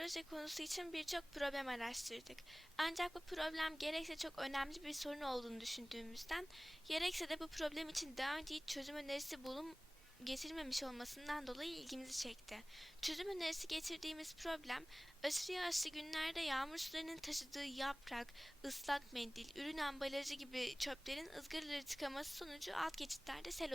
proje konusu için birçok problem araştırdık. Ancak bu problem gerekse çok önemli bir sorun olduğunu düşündüğümüzden, gerekse de bu problem için daha önce hiç çözüm önerisi bulun getirmemiş olmasından dolayı ilgimizi çekti. Çözüm önerisi getirdiğimiz problem, aşırı yağışlı günlerde yağmur sularının taşıdığı yaprak, ıslak mendil, ürün ambalajı gibi çöplerin ızgaraları tıkaması sonucu alt geçitlerde sel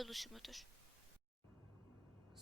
oluşumudur.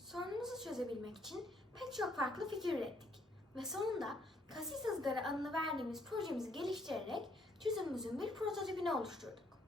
Sorunumuzu çözebilmek için pek çok farklı fikir ürettik. Ve sonunda kasis ızgara adını verdiğimiz projemizi geliştirerek çözümümüzün bir prototipini oluşturduk.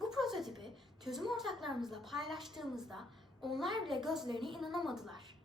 Bu prototipi çözüm ortaklarımızla paylaştığımızda onlar bile gözlerine inanamadılar.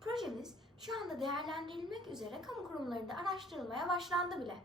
Projemiz şu anda değerlendirilmek üzere kamu kurumlarında araştırılmaya başlandı bile.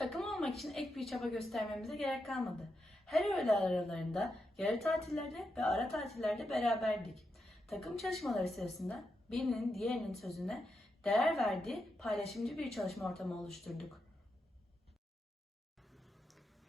Takım olmak için ek bir çaba göstermemize gerek kalmadı. Her öğle aralarında, yarı tatillerde ve ara tatillerde beraberdik. Takım çalışmaları sırasında birinin diğerinin sözüne değer verdiği paylaşımcı bir çalışma ortamı oluşturduk.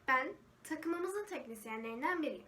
Ben takımımızın teknisyenlerinden biriyim.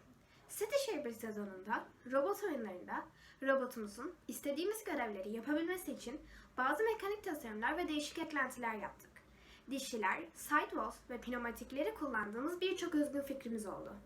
City Shaper sezonunda robot oyunlarında robotumuzun istediğimiz görevleri yapabilmesi için bazı mekanik tasarımlar ve değişik eklentiler yaptık. Dişliler, sidewalls ve pneumatikleri kullandığımız birçok özgün fikrimiz oldu.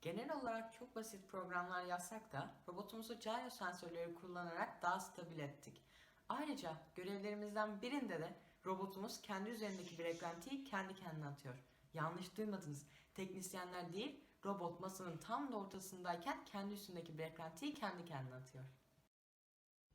Genel olarak çok basit programlar yazsak da robotumuzu gyro sensörleri kullanarak daha stabil ettik. Ayrıca görevlerimizden birinde de robotumuz kendi üzerindeki bir eklentiyi kendi kendine atıyor. Yanlış duymadınız. Teknisyenler değil, robot masanın tam da ortasındayken kendi üstündeki bir eklentiyi kendi kendine atıyor.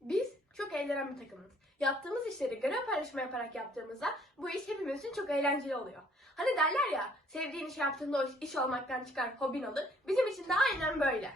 Biz çok eğlenen bir takımız. Yaptığımız işleri görev paylaşımı yaparak yaptığımızda bu iş hepimiz çok eğlenceli oluyor. Hani derler ya sevdiğin iş yaptığında o iş, olmaktan çıkar hobin olur. Bizim için de aynen böyle.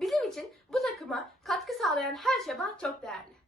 Bizim için bu takıma katkı sağlayan her çaba çok değerli.